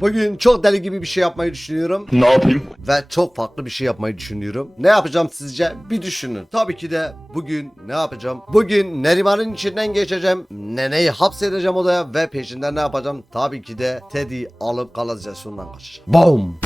Bugün çok deli gibi bir şey yapmayı düşünüyorum. Ne yapayım? Ve çok farklı bir şey yapmayı düşünüyorum. Ne yapacağım sizce? Bir düşünün. Tabii ki de bugün ne yapacağım? Bugün Neriman'ın içinden geçeceğim. Neneyi hapsedeceğim odaya ve peşinden ne yapacağım? Tabii ki de Teddy alıp kanalizasyondan kaçacağım. Boom!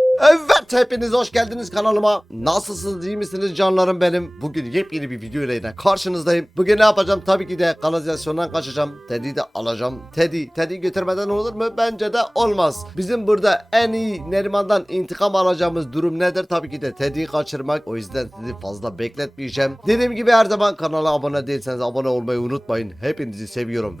Evet hepiniz hoş geldiniz kanalıma. Nasılsınız iyi misiniz canlarım benim? Bugün yepyeni bir video ile yine karşınızdayım. Bugün ne yapacağım? Tabii ki de kanalizasyondan kaçacağım. Teddy'yi de alacağım. Teddy, Teddy götürmeden olur mu? Bence de olmaz. Bizim burada en iyi Neriman'dan intikam alacağımız durum nedir? Tabii ki de Teddy'yi kaçırmak. O yüzden sizi fazla bekletmeyeceğim. Dediğim gibi her zaman kanala abone değilseniz abone olmayı unutmayın. Hepinizi seviyorum.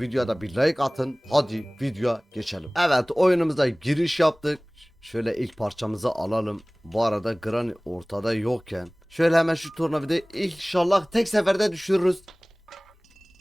Videoya da bir like atın. Hadi videoya geçelim. Evet oyunumuza giriş yaptık. Şöyle ilk parçamızı alalım. Bu arada Granny ortada yokken. Şöyle hemen şu tornavidayı inşallah tek seferde düşürürüz.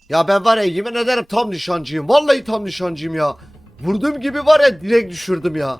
Ya ben var ya yemin ederim tam nişancıyım. Vallahi tam nişancıyım ya. Vurduğum gibi var ya direkt düşürdüm ya.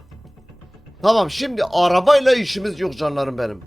Tamam şimdi arabayla işimiz yok canlarım benim.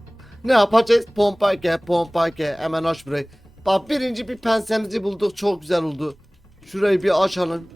Ne yapacağız? Pompa ke pompa ke hemen aç burayı. Bak birinci bir pensemizi bulduk çok güzel oldu. Şurayı bir açalım.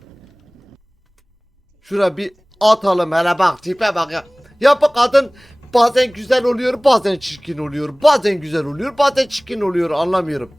Şura bir atalım hele bak tipe bak ya. Ya bu kadın bazen güzel oluyor bazen çirkin oluyor. Bazen güzel oluyor bazen çirkin oluyor anlamıyorum.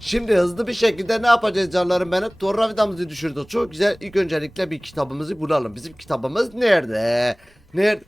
Şimdi hızlı bir şekilde ne yapacağız canlarım benim? Tornavidamızı düşürdük. Çok güzel. İlk öncelikle bir kitabımızı bulalım. Bizim kitabımız nerede? Nerede?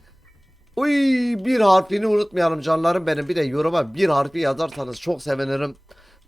Uy bir harfini unutmayalım canlarım benim. Bir de yoruma bir harfi yazarsanız çok sevinirim.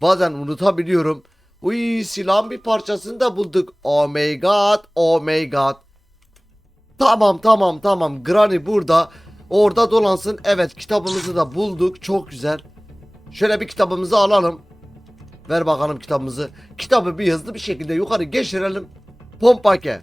Bazen unutabiliyorum. Uy silahın bir parçasını da bulduk. Oh my god. Oh my god. Tamam tamam tamam. Granny burada. Orada dolansın. Evet kitabımızı da bulduk. Çok güzel. Şöyle bir kitabımızı alalım. Ver bakalım kitabımızı. Kitabı bir hızlı bir şekilde yukarı geçirelim. Pompake.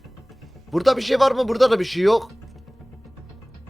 Burada bir şey var mı? Burada da bir şey yok.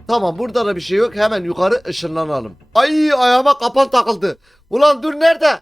Tamam burada da bir şey yok. Hemen yukarı ışınlanalım. Ay ayağıma kapan takıldı. Ulan dur nerede?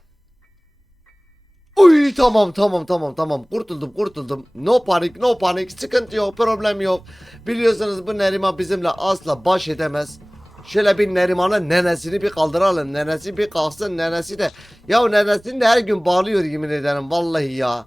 Uy tamam tamam tamam tamam kurtuldum kurtuldum. No panik no panik sıkıntı yok problem yok. Biliyorsunuz bu Neriman bizimle asla baş edemez. Şöyle bir Neriman'ın nenesini bir kaldıralım. Nenesi bir kalksın nenesi de. Ya nenesini de her gün bağlıyor yemin ederim vallahi ya.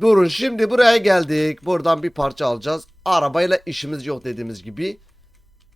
Durun şimdi buraya geldik. Buradan bir parça alacağız. Arabayla işimiz yok dediğimiz gibi.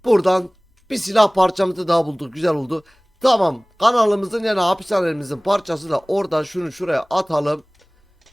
Buradan bir silah parçamızı daha bulduk. Güzel oldu. Tamam kanalımızın yani hapishanemizin parçası da oradan şunu şuraya atalım.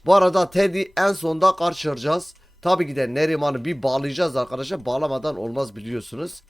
Bu arada Teddy en sonda karşılayacağız. Tabii ki de Neriman'ı bir bağlayacağız arkadaşlar. Bağlamadan olmaz biliyorsunuz.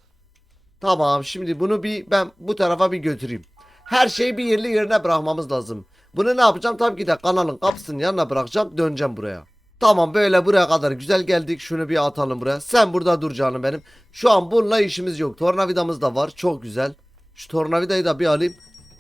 Tamam şimdi bunu bir ben bu tarafa bir götüreyim. Her şeyi bir yerli yerine bırakmamız lazım. Bunu ne yapacağım? Tabii ki de kanalın kapısının yanına bırakacağım. Döneceğim buraya. Tamam böyle buraya kadar güzel geldik. Şunu bir atalım buraya. Sen burada dur canım benim. Şu an bununla işimiz yok. Tornavidamız da var. Çok güzel. Şu tornavidayı da bir alayım.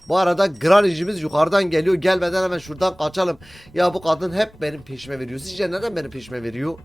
Bu arada Granny'cimiz yukarıdan geliyor. Gelmeden hemen şuradan kaçalım. Ya bu kadın hep benim peşime veriyor. Sizce neden benim peşime veriyor?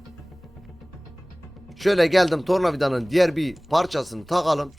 Şöyle geldim tornavidanın diğer bir parçasını takalım.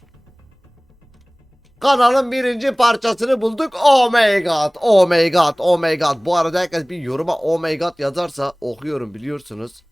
Kanalın birinci parçasını bulduk. Oh my god. Oh my god. Oh my god. Bu arada herkes bir yoruma oh my god yazarsa okuyorum biliyorsunuz.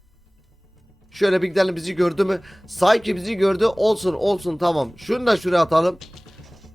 Şöyle bir gidelim bizi gördü mü? Sanki bizi gördü. Olsun olsun tamam. Şunu da şuraya atalım.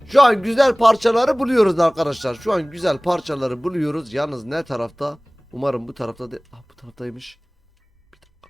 Şu an güzel parçaları buluyoruz arkadaşlar. Şu an güzel parçaları buluyoruz. Yalnız ne tarafta? Umarım bu tarafta değil. Ah bu taraftaymış.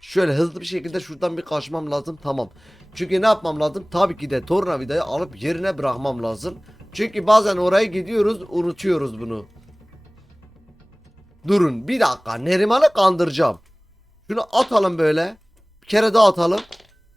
Şöyle hızlı bir şekilde şuradan bir kaçmam lazım. Tamam. Çünkü ne yapmam lazım? Tabii ki de tornavidayı alıp yerine bırakmam lazım. Çünkü bazen oraya gidiyoruz unutuyoruz bunu. Durun bir dakika. Neriman'ı kandıracağım. Şunu atalım böyle. Bir kere daha atalım.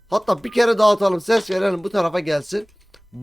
Hatta bir kere daha atalım. Ses verelim bu tarafa gelsin.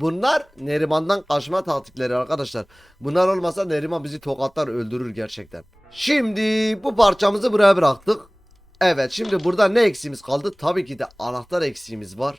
Bunlar Neriman'dan kaçma taktikleri arkadaşlar. Bunlar olmasa Neriman bizi tokatlar öldürür gerçekten. Şimdi bu parçamızı buraya bıraktık. Evet şimdi burada ne eksiğimiz kaldı? Tabii ki de anahtar eksiğimiz var.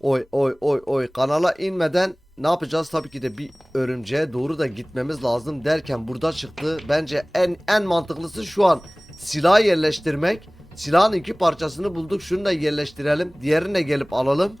Oy oy oy oy kanala inmeden ne yapacağız? Tabii ki de bir örümceğe doğru da gitmemiz lazım derken burada çıktı. Bence en en mantıklısı şu an silah yerleştirmek. Silahın iki parçasını bulduk. Şunu da yerleştirelim. Diğerini de gelip alalım.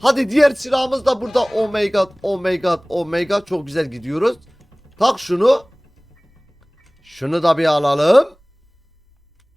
Hadi diğer silahımız da burada. Oh my god, oh my god, oh my god. Çok güzel gidiyoruz. Tak şunu. Şunu da bir alalım.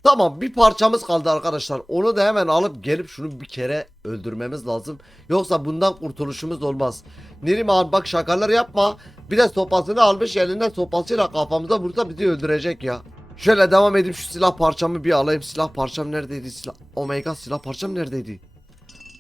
Tamam bir parçamız kaldı arkadaşlar. Onu da hemen alıp gelip şunu bir kere öldürmemiz lazım. Yoksa bundan kurtuluşumuz olmaz. Neriman bak şakalar yapma. Bir de sopasını almış elinden sopasıyla kafamıza vursa bizi öldürecek ya. Şöyle devam edeyim şu silah parçamı bir alayım. Silah parçam neredeydi? Silah... Oh silah parçam neredeydi?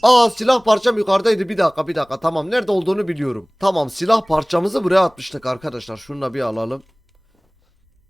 Aa silah parçam yukarıdaydı. Bir dakika bir dakika. Tamam nerede olduğunu biliyorum. Tamam silah parçamızı buraya atmıştık arkadaşlar. Şunu bir alalım.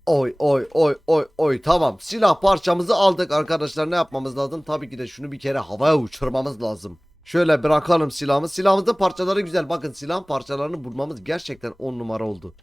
Oy oy oy oy oy. Tamam silah parçamızı aldık arkadaşlar. Ne yapmamız lazım? Tabii ki de şunu bir kere havaya uçurmamız lazım. Şöyle bırakalım silahımı. Silahımızın parçaları güzel. Bakın silahın parçalarını bulmamız gerçekten 10 numara oldu.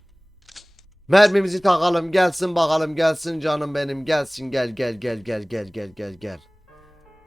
Mermimizi takalım. Gelsin bakalım. Gelsin canım benim. Gelsin. Gel gel gel gel gel gel gel gel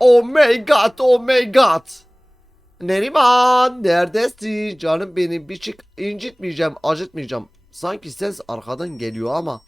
Oh my god oh my god Neriman neredesin canım benim bir çık incitmeyeceğim acıtmayacağım Sanki ses arkadan geliyor ama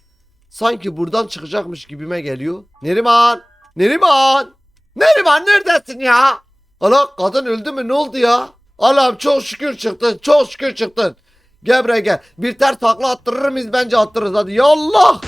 Sanki buradan çıkacakmış gibime geliyor. Neriman! Neriman! Neriman neredesin ya? Allah kadın öldü mü ne oldu ya? Allah'ım çok şükür çıktın çok şükür çıktın. Gel buraya gel. Bir ter takla attırır mıyız bence attırırız hadi. Ya Allah!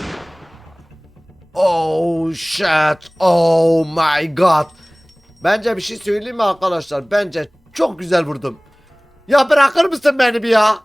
Oh shit. Oh my god. Bence bir şey söyleyeyim mi arkadaşlar? Bence çok güzel vurdum. Ya bırakır mısın beni bir ya?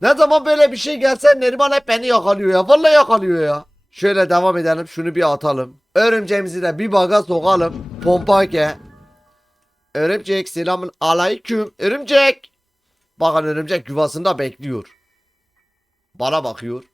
Ne zaman böyle bir şey gelse Neriman hep beni yakalıyor ya. Vallahi yakalıyor ya. Şöyle devam edelim. Şunu bir atalım. Örümceğimizi de bir baga sokalım. Pompake. Örümcek selamın aleyküm. Örümcek. Bakın örümcek yuvasında bekliyor. Bana bakıyor.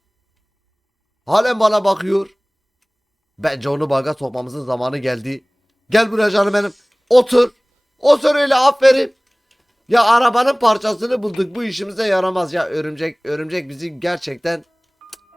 Halen bana bakıyor. Bence onu baga sokmamızın zamanı geldi. Gel buraya canım benim. Otur. Otur öyle aferin. Ya arabanın parçasını bulduk. Bu işimize yaramaz ya. Örümcek örümcek bizi gerçekten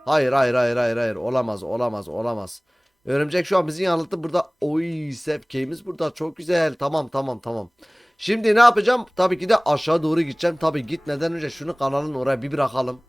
Hayır hayır hayır hayır hayır. Olamaz olamaz olamaz. Örümcek şu an bizi yanılttı. Burada oy sepkeyimiz burada. Çok güzel. Tamam tamam tamam. Şimdi ne yapacağım? Tabii ki de aşağı doğru gideceğim. Tabii gitmeden önce şunu kanalın oraya bir bırakalım.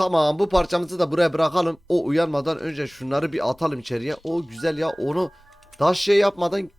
Tamam bu parçamızı da buraya bırakalım. O uyanmadan önce şunları bir atalım içeriye. O güzel ya onu daha şey yapmadan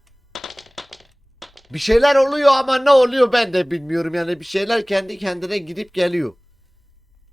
bir şeyler oluyor ama ne oluyor ben de bilmiyorum yani bir şeyler kendi kendine gidip geliyor.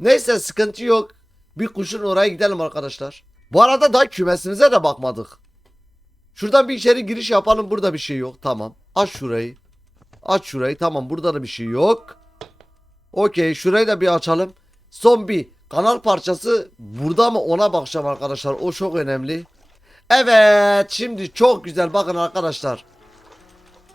Neyse sıkıntı yok. Bir kuşun oraya gidelim arkadaşlar. Bu arada daha kümesimize de bakmadık. Şuradan bir içeri giriş yapalım. Burada bir şey yok. Tamam. Aç şurayı. Aç şurayı. Tamam burada da bir şey yok. Okey şurayı da bir açalım. Son kanal parçası burada mı ona bakacağım arkadaşlar. O çok önemli. Evet şimdi çok güzel bakın arkadaşlar.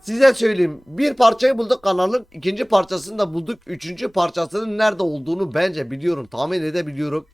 Size söyleyeyim. Bir parçayı bulduk kanalın. ikinci parçasını da bulduk. Üçüncü parçasının nerede olduğunu bence biliyorum. Tahmin edebiliyorum.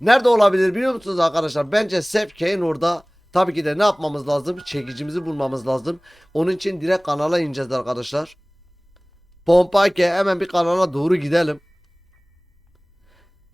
Nerede olabilir biliyor musunuz arkadaşlar? Bence Sefke'nin orada. Tabii ki de ne yapmamız lazım? Çekicimizi bulmamız lazım. Onun için direkt kanala ineceğiz arkadaşlar. Pompake hemen bir kanala doğru gidelim.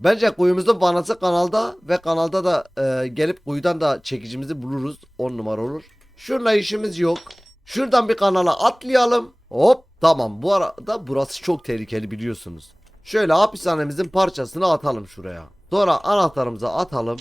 Bence kuyumuzun vanası kanalda ve kanalda da e, gelip kuyudan da çekicimizi buluruz. 10 numara olur. Şunla işimiz yok. Şuradan bir kanala atlayalım. Hop tamam bu arada burası çok tehlikeli biliyorsunuz. Şöyle hapishanemizin parçasını atalım şuraya. Sonra anahtarımızı atalım.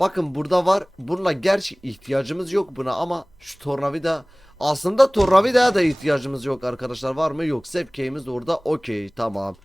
Bakın burada var. Bununla gerçi ihtiyacımız yok buna ama şu tornavida aslında tornavidaya da ihtiyacımız yok arkadaşlar. Var mı? Yok. Sepkeyimiz orada. Okey tamam.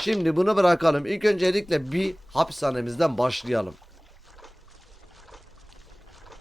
Şimdi bunu bırakalım. İlk öncelikle bir hapishanemizden başlayalım.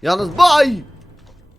Yalnız bay!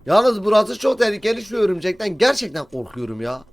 Yalnız burası çok tehlikeli şu örümcekten gerçekten korkuyorum ya.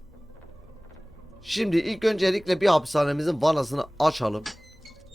Şimdi ilk öncelikle bir hapishanemizin vanasını açalım.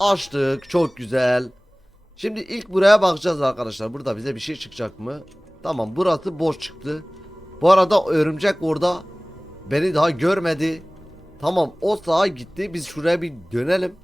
Açtık çok güzel. Şimdi ilk buraya bakacağız arkadaşlar. Burada bize bir şey çıkacak mı? Tamam burası boş çıktı. Bu arada örümcek orada beni daha görmedi. Tamam o sağa gitti. Biz şuraya bir dönelim.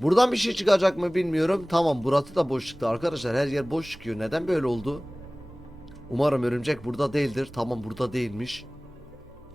Buradan bir şey çıkacak mı bilmiyorum. Tamam burası da boş çıktı arkadaşlar. Her yer boş çıkıyor. Neden böyle oldu? Umarım örümcek burada değildir. Tamam burada değilmiş.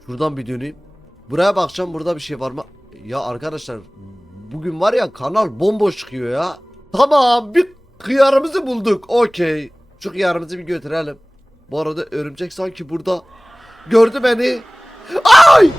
Şuradan bir döneyim. Buraya bakacağım burada bir şey var mı? Ya arkadaşlar bugün var ya kanal bomboş çıkıyor ya. Tamam bir kıyarımızı bulduk. Okey. Şu kıyarımızı bir götürelim. Bu arada örümcek sanki burada gördü beni. Ay!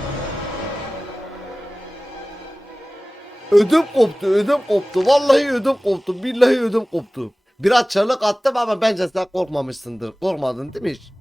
Ödüm koptu, ödüm koptu. Vallahi ödüm koptu. Billahi ödüm koptu. Biraz çığlık attım ama bence sen korkmamışsındır. Korkmadın değil mi hiç?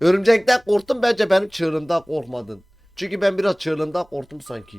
Örümcekten korktum bence benim çığlığımdan korkmadın. Çünkü ben biraz çığlığımdan korktum sanki.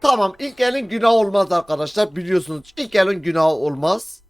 Tamam ilk elin günah olmaz arkadaşlar biliyorsunuz ilk elin günah olmaz.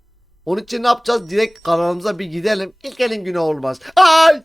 Onun için ne yapacağız? Direkt kanalımıza bir gidelim. İlk elin günah olmaz. Ay!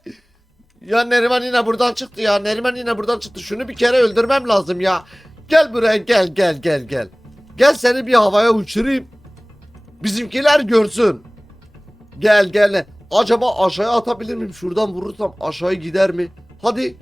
Ya Neriman yine buradan çıktı ya. Neriman yine buradan çıktı. Şunu bir kere öldürmem lazım ya. Gel buraya gel gel gel gel. Gel seni bir havaya uçurayım. Bizimkiler görsün. Gel gel. Acaba aşağıya atabilir miyim? Şuradan vurursam aşağı gider mi? Hadi.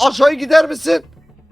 Aşağı gider misin?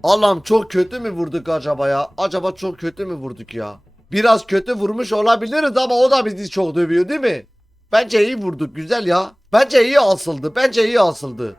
Allah'ım çok kötü mü vurduk acaba ya? Acaba çok kötü mü vurduk ya? Biraz kötü vurmuş olabiliriz ama o da bizi çok dövüyor değil mi? Bence iyi vurduk güzel ya. Bence iyi asıldı. Bence iyi asıldı.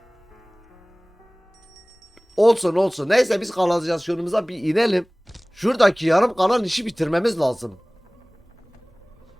Olsun olsun. Neyse biz kanalizasyonumuza bir inelim. Şuradaki yarım kalan işi bitirmemiz lazım.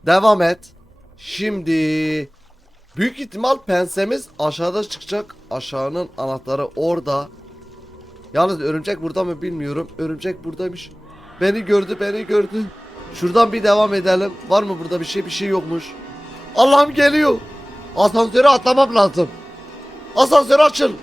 Devam et. Şimdi büyük ihtimal pensemiz aşağıda çıkacak. Aşağının anahtarı orada. Yalnız örümcek burada mı bilmiyorum. Örümcek buradaymış. Beni gördü, beni gördü. Şuradan bir devam edelim. Var mı burada bir şey? Bir şey yokmuş. Allah'ım geliyor. Asansöre atlamam lazım. Asansör açın.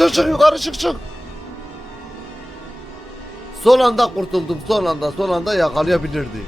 Çık çık yukarı çık çık. Son anda kurtuldum. Son anda son anda yakalayabilirdi.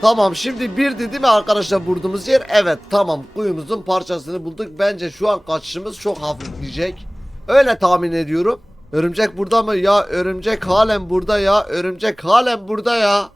Tamam şimdi birdi değil mi arkadaşlar vurduğumuz yer? Evet tamam kuyumuzun parçasını bulduk. Bence şu an kaçışımız çok hafifleyecek. Öyle tahmin ediyorum. Örümcek burada mı? Ya örümcek halen burada ya. Örümcek halen burada ya.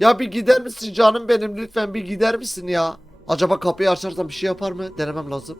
Ya bir gider misin canım benim lütfen bir gider misin ya? Acaba kapıyı açarsam bir şey yapar mı? Denemem lazım.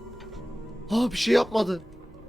Ha bir şey yapmadı.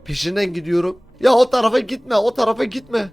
Peşinden gidiyorum. Ya o tarafa gitme o tarafa gitme.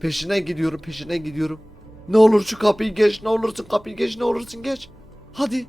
Peşinden gidiyorum peşinden gidiyorum. Ne olur şu kapıyı geç ne olursun kapıyı geç ne olursun geç. Hadi.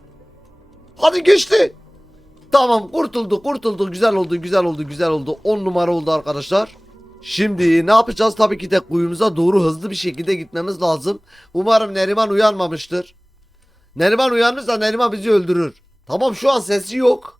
Hadi geçti. Tamam kurtuldu kurtuldu güzel oldu güzel oldu güzel oldu 10 numara oldu arkadaşlar. Şimdi ne yapacağız tabii ki de kuyumuza doğru hızlı bir şekilde gitmemiz lazım. Umarım Neriman uyanmamıştır. Neriman uyanırsa Neriman bizi öldürür. Tamam şu an sesi yok.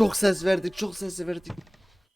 Çok ses verdik çok ses verdik.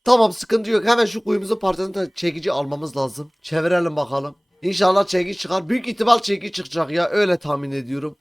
Tamam sıkıntı yok hemen şu kuyumuzu parçasını da çekici almamız lazım. Çevirelim bakalım. İnşallah çekici çıkar. Büyük ihtimal çekici çıkacak ya öyle tahmin ediyorum.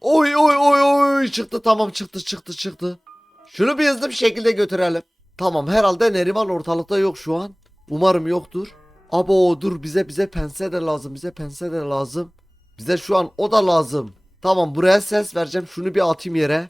Oy oy oy oy çıktı tamam çıktı çıktı çıktı. Şunu bir hızlı bir şekilde götürelim. Tamam herhalde Neriman ortalıkta yok şu an. Umarım yoktur. Abo dur bize bize pense de lazım bize pense de lazım. Bize şu an o da lazım. Tamam buraya ses vereceğim şunu bir atayım yere.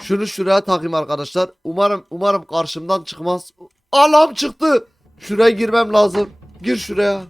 Şunu şuraya takayım arkadaşlar. Umarım umarım karşımdan çıkmaz. Allah'ım çıktı. Şuraya girmem lazım. Gir şuraya.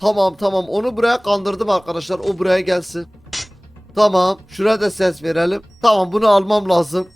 Tamam tamam onu buraya kandırdım arkadaşlar. O buraya gelsin. Tamam şuraya da ses verelim. Tamam bunu almam lazım.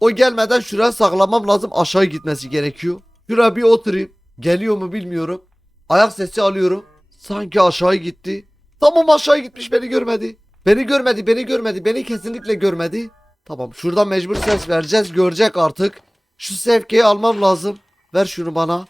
O gelmeden şuraya saklamam lazım. Aşağı gitmesi gerekiyor. Şuraya bir oturayım. Geliyor mu bilmiyorum. Ayak sesi alıyorum. Sanki aşağı gitti. Tamam aşağı gitmiş beni görmedi. Beni görmedi beni görmedi. Beni kesinlikle görmedi. Tamam şuradan mecbur ses vereceğiz. Görecek artık. Şu sevkiyi almam lazım. Ver şunu bana.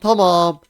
Tamam.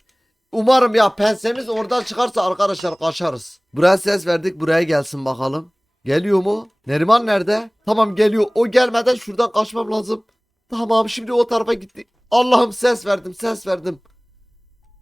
Umarım ya pensemiz oradan çıkarsa arkadaşlar kaçarız. Buraya ses verdik buraya gelsin bakalım. Geliyor mu? Neriman nerede? Tamam geliyor. O gelmeden şuradan kaçmam lazım. Tamam şimdi o tarafa gitti. Allah'ım ses verdim ses verdim.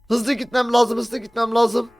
Hızlı gitmem lazım hızlı gitmem lazım.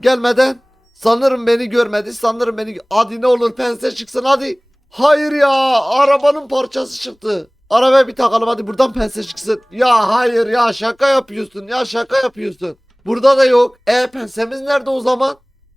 Gelmeden. Sanırım beni görmedi sanırım beni. Hadi ne olur pense çıksın hadi. Hayır ya arabanın parçası çıktı. Arabaya bir takalım hadi buradan pense çıksın. Ya hayır ya şaka yapıyorsun ya şaka yapıyorsun. Burada da yok. E pensemiz nerede o zaman?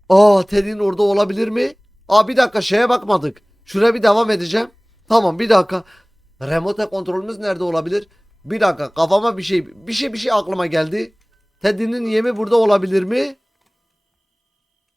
Aa Teddy'nin orada olabilir mi? Aa bir dakika şeye bakmadık. Şuraya bir devam edeceğim. Tamam bir dakika. Remote kontrolümüz nerede olabilir? Bir dakika kafama bir şey bir şey bir şey aklıma geldi. Teddy'nin yemi burada olabilir mi?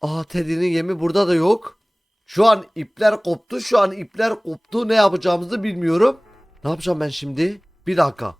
Aa Teddy'nin yemi burada da yok. Şu an ipler koptu. Şu an ipler koptu. Ne yapacağımızı bilmiyorum. Ne yapacağım ben şimdi? Bir dakika.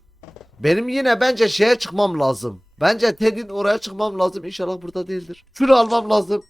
Benim yine bence şeye çıkmam lazım. Bence Ted'in oraya çıkmam lazım. İnşallah burada değildir. Şunu almam lazım.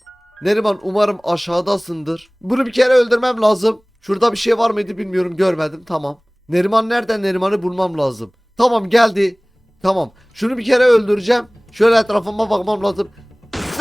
Neriman umarım aşağıdasındır. Bunu bir kere öldürmem lazım. Şurada bir şey var mıydı bilmiyorum görmedim. Tamam. Neriman nerede? Neriman'ı bulmam lazım. Tamam geldi. Tamam. Şunu bir kere öldüreceğim. Şöyle etrafıma bakmam lazım.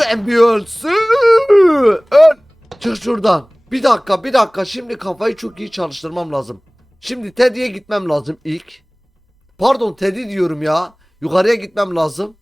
Ölsün. Öl. Çık şuradan. Bir dakika bir dakika. Şimdi kafayı çok iyi çalıştırmam lazım. Şimdi Teddy'ye gitmem lazım ilk. Pardon Teddy diyorum ya. Yukarıya gitmem lazım.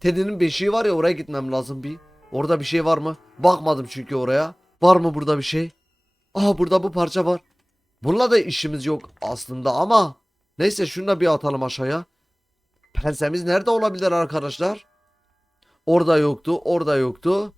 Teddy'nin beşiği var ya oraya gitmem lazım bir. Orada bir şey var mı? Bakmadım çünkü oraya. Var mı burada bir şey? Aha burada bu parça var. Bununla da işimiz yok aslında ama. Neyse şunu da bir atalım aşağıya. Pensemiz nerede olabilir arkadaşlar? Orada yoktu. Orada yoktu.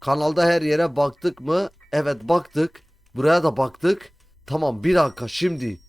Kanalda her yere baktık mı? Evet baktık. Buraya da baktık. Tamam bir dakika şimdi.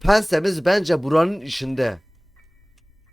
Pensemiz bence buranın içinde.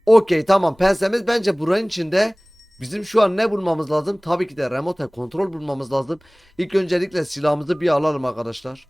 Okey tamam pensemiz bence buranın içinde. Bizim şu an ne bulmamız lazım? Tabii ki de remote kontrol bulmamız lazım. İlk öncelikle silahımızı bir alalım arkadaşlar.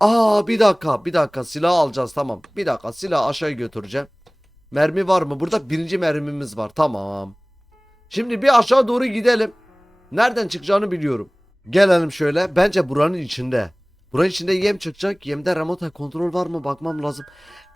Aa bir dakika bir dakika silah alacağız tamam. Bir dakika silah aşağı götüreceğim. Mermi var mı? Burada birinci mermimiz var tamam. Şimdi bir aşağı doğru gidelim. Nereden çıkacağını biliyorum. Gelelim şöyle. Bence buranın içinde. Buranın içinde yem çıkacak. Yemde remote kontrol var mı bakmam lazım.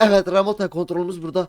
Evet remote kontrolümüz burada.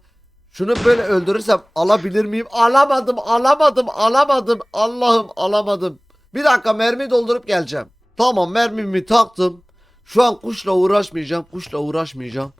Şunu böyle öldürürsem alabilir miyim? Alamadım, alamadım, alamadım. Allah'ım alamadım. Bir dakika mermi doldurup geleceğim. Tamam mermimi taktım. Şu an kuşla uğraşmayacağım. Kuşla uğraşmayacağım.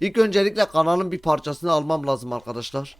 İlk öncelikle kanalın bir parçasını almam lazım arkadaşlar.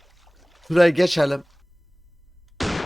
Şuraya geçelim.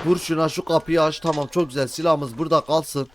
Vur şuna şu kapıyı aç. Tamam çok güzel silahımız burada kalsın.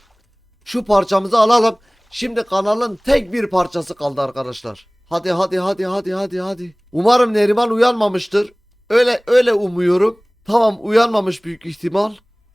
Şu parçamızı alalım. Şimdi kanalın tek bir parçası kaldı arkadaşlar. Hadi hadi hadi hadi hadi hadi. Umarım Neriman uyanmamıştır. Öyle öyle umuyorum. Tamam uyanmamış büyük ihtimal.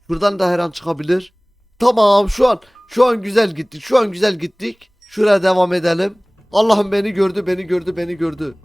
Buradan da her an çıkabilir. Tamam şu an şu an güzel gittik. Şu an güzel gittik. Şuraya devam edelim. Allah'ım beni gördü beni gördü beni gördü.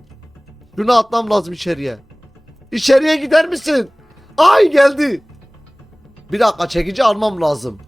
Şunu atmam lazım içeriye. İçeriye gider misin? Ay geldi. Bir dakika çekici almam lazım.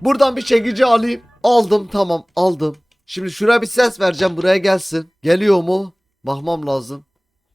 Buradan bir çekici alayım. Aldım tamam aldım. Şimdi şuraya bir ses vereceğim buraya gelsin. Geliyor mu? Bakmam lazım.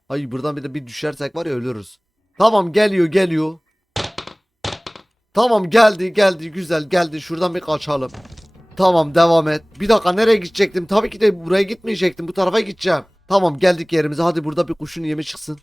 Ay buradan bir de bir düşersek var ya ölürüz. Tamam geliyor geliyor. Tamam geldi geldi güzel geldi şuradan bir kaçalım. Tamam devam et. Bir dakika nereye gidecektim? Tabii ki de buraya gitmeyecektim. Bu tarafa gideceğim. Tamam geldik yerimize. Hadi burada bir kuşun yemi çıksın.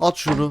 At şunu.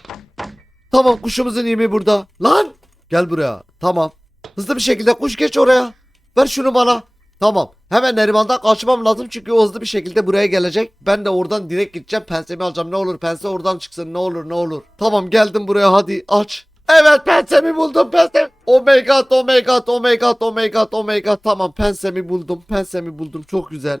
Tamam kuşumuzun yemi burada. Lan! Gel buraya. Tamam. Hızlı bir şekilde kuş geç oraya. Ver şunu bana. Tamam. Hemen Neriman'dan kaçmam lazım çünkü o hızlı bir şekilde buraya gelecek. Ben de oradan direkt gideceğim. Pensemi alacağım. Ne olur pense oradan çıksın. Ne olur ne olur. Tamam geldim buraya hadi aç. Evet pensemi buldum pensemi. Oh my god oh my god oh my god oh my god oh my god. Tamam pensemi buldum. Pensemi buldum. Çok güzel.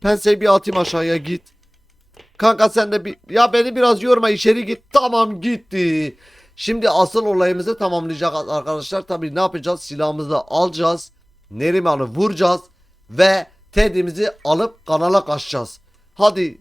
Penseyi bir atayım aşağıya git. Kanka sen de bir ya beni biraz yorma içeri git. Tamam gitti. Şimdi asıl olayımızı tamamlayacağız arkadaşlar. Tabii ne yapacağız? Silahımızı alacağız. Neriman'ı vuracağız. Ve Teddy'mizi alıp kanala kaçacağız. Hadi.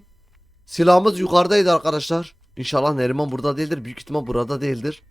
Silahımız yukarıdaydı arkadaşlar. İnşallah Neriman burada değildir. Büyük ihtimal burada değildir.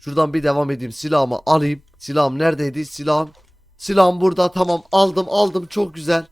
Şuradan bir devam edeyim. Silahımı alayım. Silahım neredeydi? Silahım. Silahım burada. Tamam aldım aldım. Çok güzel.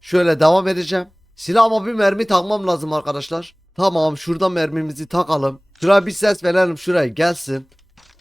Şöyle devam edeceğim. Silahıma bir mermi takmam lazım arkadaşlar. Tamam şuradan mermimizi takalım. Şuraya bir ses verelim şuraya gelsin.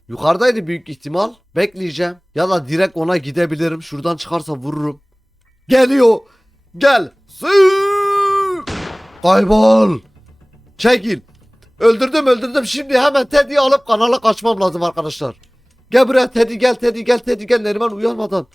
Yukarıdaydı büyük ihtimal. Bekleyeceğim. Ya da direkt ona gidebilirim. Şuradan çıkarsa vururum. Geliyor. Gel. Kaybol. Çekil. Öldürdüm öldürdüm. Şimdi hemen Teddy'yi alıp kanala kaçmam lazım arkadaşlar. Gel buraya Teddy gel Teddy gel Teddy gel Neriman uyanmadan.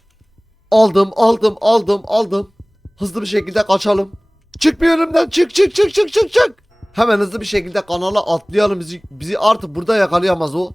Aldım aldım aldım aldım. Hızlı bir şekilde kaçalım. Çık bir önümden çık çık çık çık çık çık. Hemen hızlı bir şekilde kanala atlayalım bizi, bizi artık burada yakalayamaz o.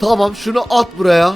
Tamam şunu at buraya.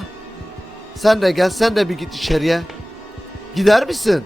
Sen de gel sen de bir git içeriye. Gider misin?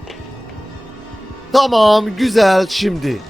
Tamam güzel şimdi.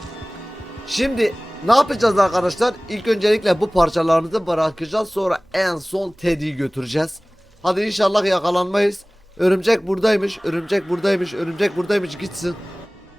Şimdi ne yapacağız arkadaşlar? İlk öncelikle bu parçalarımızı bırakacağız. Sonra en son Teddy'yi götüreceğiz. Hadi inşallah yakalanmayız. Örümcek buradaymış, örümcek buradaymış, örümcek buradaymış gitsin.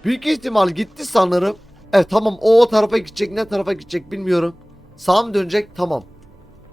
Büyük ihtimal gitti sanırım. Evet tamam o o tarafa gidecek ne tarafa gidecek bilmiyorum. Sağa mı dönecek? Tamam.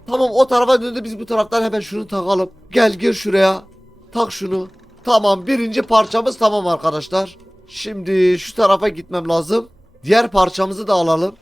Tamam o tarafa döndü biz bu taraftan hemen şunu takalım. Gel gir şuraya. Tak şunu. Tamam birinci parçamız tamam arkadaşlar. Şimdi şu tarafa gitmem lazım. Diğer parçamızı da alalım.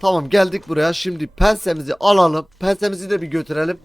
Tamam geldik buraya. Şimdi pensemizi alalım. Pensemizi de bir götürelim.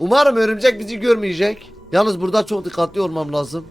Umarım örümcek bizi görmeyecek. Yalnız burada çok dikkatli olmam lazım.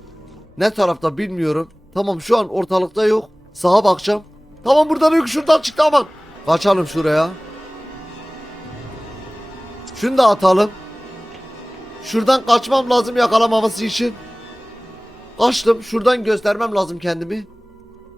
Ne tarafta bilmiyorum. Tamam şu an ortalıkta yok. Sağa bakacağım. Tamam burada da yok şuradan çıktı aman. Kaçalım şuraya. Şunu da atalım. Şuradan kaçmam lazım yakalamaması için. Kaçtım. Şuradan göstermem lazım kendimi.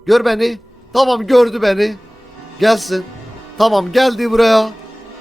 Gör beni. Tamam gördü beni. Gelsin. Tamam geldi buraya.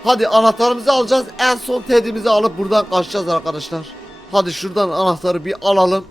Hadi anahtarımızı alacağız. En son tedimizi alıp buradan kaçacağız arkadaşlar. Hadi şuradan anahtarı bir alalım.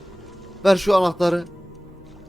Ver şu anahtarı.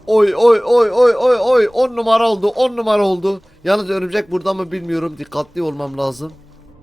Oy oy oy oy oy oy 10 numara oldu 10 numara oldu. Yalnız örümcek burada mı bilmiyorum dikkatli olmam lazım.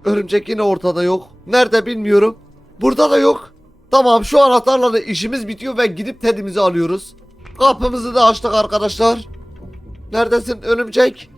Örümcek yine ortada yok. Nerede bilmiyorum. Burada da yok. Tamam şu anahtarla da işimiz bitiyor ve gidip Teddy'mizi alıyoruz. Kapımızı da açtık arkadaşlar. Neredesin örümcek?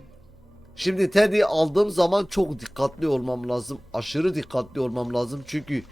Şimdi Teddy'yi aldığım zaman çok dikkatli olmam lazım. Aşırı dikkatli olmam lazım. Çünkü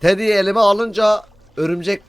Teddy'yi elime alınca örümcek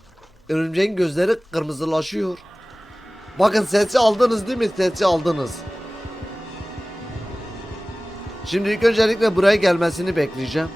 örümceğin gözleri kırmızılaşıyor. Bakın sesi aldınız değil mi? Sesi aldınız. Şimdi ilk öncelikle buraya gelmesini bekleyeceğim.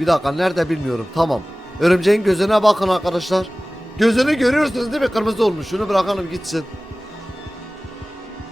Bir dakika nerede bilmiyorum. Tamam. Örümceğin gözüne bakın arkadaşlar. Gözünü görüyorsunuz değil mi? Kırmızı olmuş. Şunu bırakalım gitsin.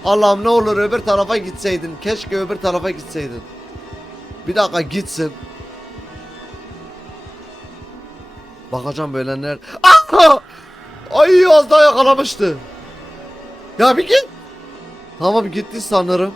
Allah'ım ne olur öbür tarafa gitseydin. Keşke öbür tarafa gitseydin. Bir dakika gitsin. Bakacağım böyle nerede. Ah! Ay az daha yakalamıştı. Ya bir git. Tamam gitti sanırım.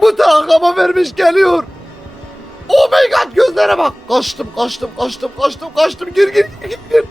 Bu da arkama vermiş geliyor. Oh my god gözlere bak. Kaçtım kaçtım kaçtım kaçtım kaçtım gir gir gir gir.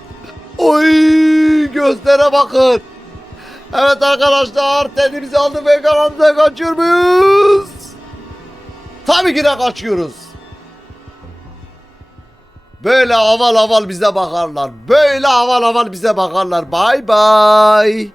Oy gözlere bakın. Evet arkadaşlar tedbirimizi aldık ve kanalımıza kaçıyor muyuz? Tabii ki de kaçıyoruz. Böyle aval aval bize bakarlar. Böyle aval aval bize bakarlar. Bay bay.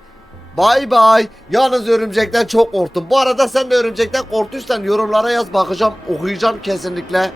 Bay bay. Yalnız örümcekten çok korktum. Bu arada sen de örümcekten korktuysan yorumlara yaz bakacağım. Okuyacağım kesinlikle.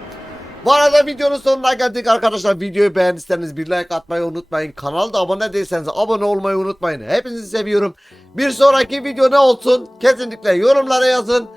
Bu arada videonun sonuna geldik arkadaşlar. Videoyu beğendiyseniz bir like atmayı unutmayın. Kanala da abone değilseniz abone olmayı unutmayın. Hepinizi seviyorum. Bir sonraki video ne olsun? Kesinlikle yorumlara yazın.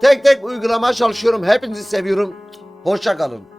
Tek tek uygulamaya çalışıyorum. Hepinizi seviyorum. Hoşçakalın.